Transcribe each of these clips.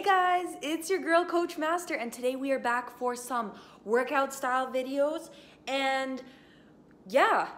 Hey guys, it's your girl Coach Master and today we are back for some workout style videos and yeah,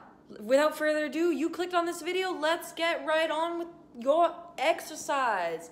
without further ado, you clicked on this video, let's get right on with your exercise.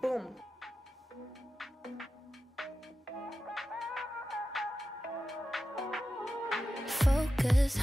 Boom. Focus.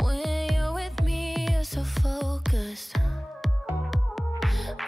When you're with me, you're so focused.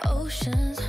Oceans.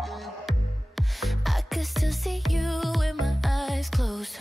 I could still see you with my eyes closed.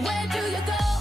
Where do you go?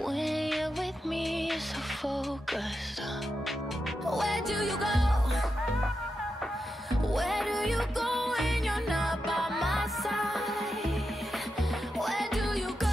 When you're with me, you're so focused. Where do you go? Where do you go when you're not by my side? Where do you go?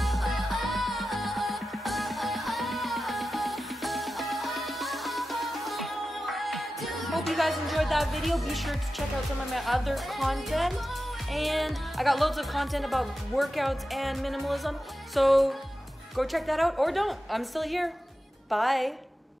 Hope you guys enjoyed that video. Be sure to check out some of my other content. And I got loads of content about workouts and minimalism. So go check that out or don't. I'm still here. Bye.